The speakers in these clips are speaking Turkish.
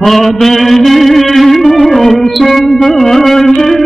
Haberin olsun garibanlar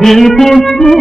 Bir kutluğu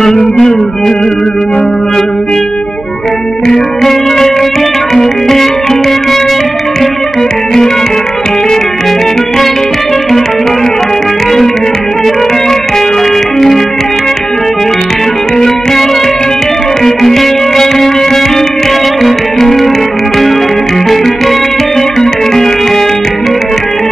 öldürdüler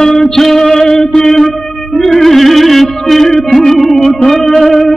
Karaçadır ismi tutar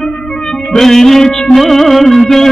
Beylikler'de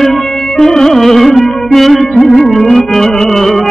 farklı tutar.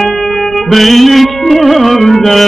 Beylikler'de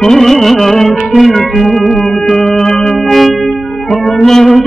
farklı tutar. Allah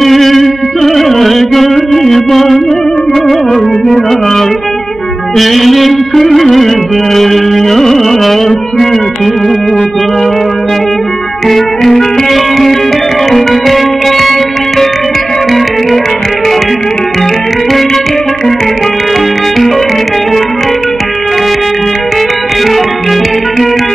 bize garibanlar Elin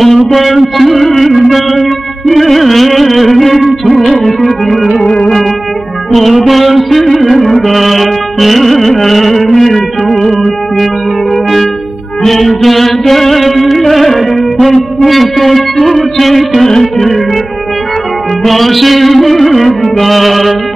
Sürmen yerim Kurban sürmen yerim çoktur Nice derler kutlu kutlu çekekir Başımızda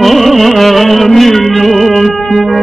amin yoktur